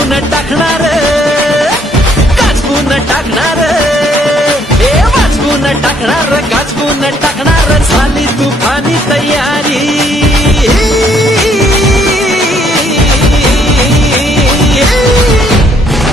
वाचवून टाकणार. गाजवून टाकणार. हे वाचवून टाकणार गाजवून टाकणार. झाली तुफानी तयारी.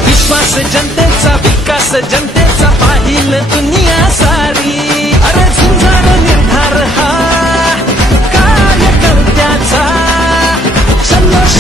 विश्वास जनतेचा विकास जनतेचा पाहिल दुनिया सारी. अरे झुंजार निर्धार हा कार्यकर्त्याचा. जल्लोष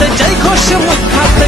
जय जयघोष मुखात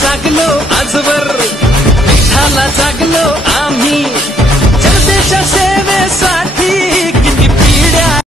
जागलो आजवर विठाला जागलो आम्ही. जनतेच्या सेवेसाठी